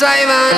Taiwan.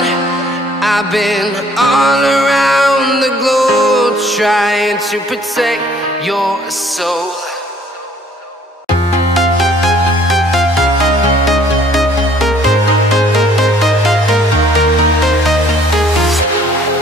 I've been all around the globe trying to protect your soul.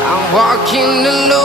I'm walking alone,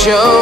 show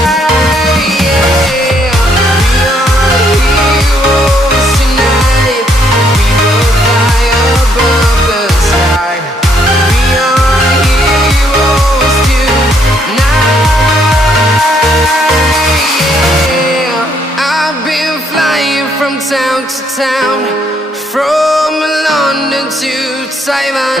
Taiwan.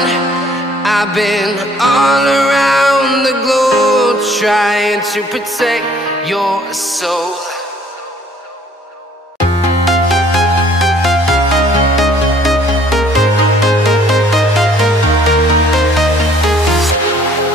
I've been all around the globe trying to protect your soul.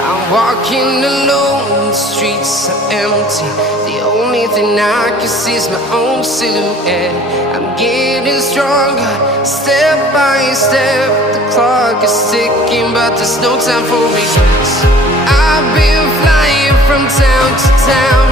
I'm walking alone, thing I can see is my own silhouette. I'm getting stronger, step by step. The clock is ticking, but there's no time for regrets. I've been flying from town to town,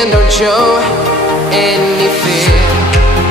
and don't show any fear.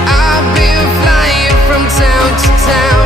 I've been flying from town to town,